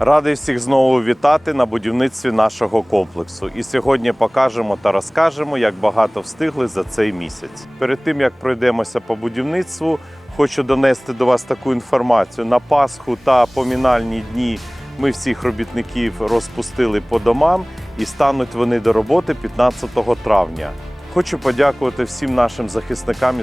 Радий всіх знову вітати на будівництві нашого комплексу. І сьогодні покажемо та розкажемо, як багато встигли за цей місяць. Перед тим як пройдемося по будівництву, хочу донести до вас таку інформацію. На Пасху та помінальні дні ми всіх робітників розпустили по домам і стануть вони до роботи 15 травня. Хочу подякувати всім нашим захисникам і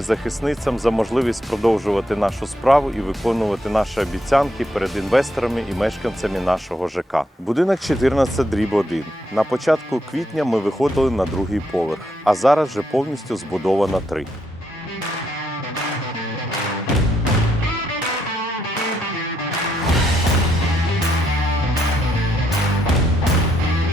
захисницям за можливість продовжувати нашу справу і виконувати наші обіцянки перед інвесторами і мешканцями нашого ЖК. Будинок 14 дріб 1. На початку квітня ми виходили на другий поверх, а зараз вже повністю збудовано три.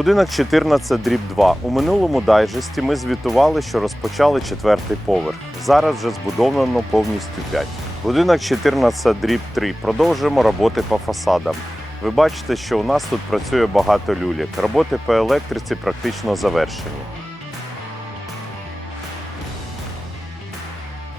Будинок 14 дріб 2. У минулому дайджесті ми звітували, що розпочали четвертий поверх. Зараз вже збудовано повністю 5. Будинок 14 дріб 3. Продовжуємо роботи по фасадам. Ви бачите, що у нас тут працює багато люлік. Роботи по електриці практично завершені.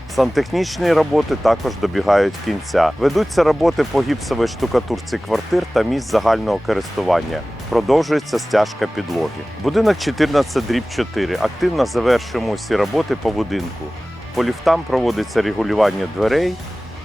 Сантехнічні роботи також добігають кінця. Ведуться роботи по гіпсовій штукатурці квартир та місць загального користування. Продовжується стяжка підлоги. Будинок 14 дріб 4. Активно завершуємо всі роботи по будинку. По ліфтам проводиться регулювання дверей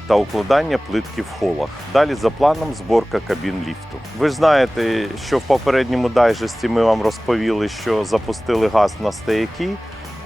та укладання плитки в холах. Далі за планом зборка кабін ліфту. Ви знаєте, що в попередньому дайжесті ми вам розповіли, що запустили газ на стояки.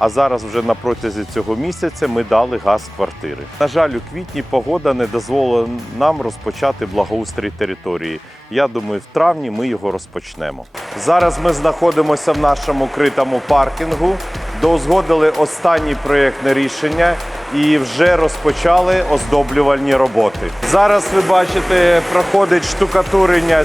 А зараз вже на протязі цього місяця ми дали газ квартири. На жаль, у квітні погода не дозволила нам розпочати благоустрій території. Я думаю, в травні ми його розпочнемо. Зараз ми знаходимося в нашому критому паркінгу, доузгодили останнє проєктне рішення і вже розпочали оздоблювальні роботи. Зараз ви бачите, проходить штукатурення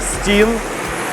стін.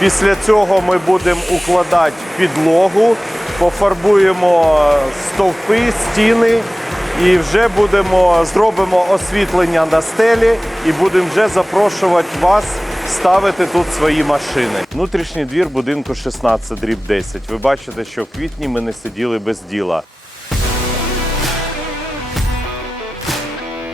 Після цього ми будемо укладати підлогу, пофарбуємо стовпи, стіни і вже будемо зробимо освітлення на стелі і будемо вже запрошувати вас ставити тут свої машини. Внутрішній двір будинку 16 дріб 10. Ви бачите, що в квітні ми не сиділи без діла.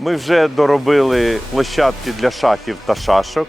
Ми вже доробили площадки для шахів та шашок,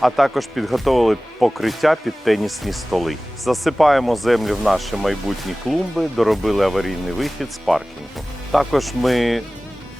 а також підготовили покриття під тенісні столи. Засипаємо землю в наші майбутні клумби, доробили аварійний вихід з паркінгу. Також ми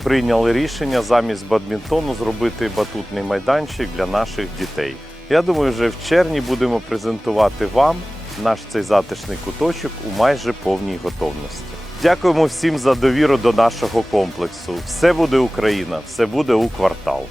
прийняли рішення замість бадмінтону зробити батутний майданчик для наших дітей. Я думаю, вже в червні будемо презентувати вам наш цей затишний куточок у майже повній готовності. Дякуємо всім за довіру до нашого комплексу. Все буде Україна, все буде у квартал.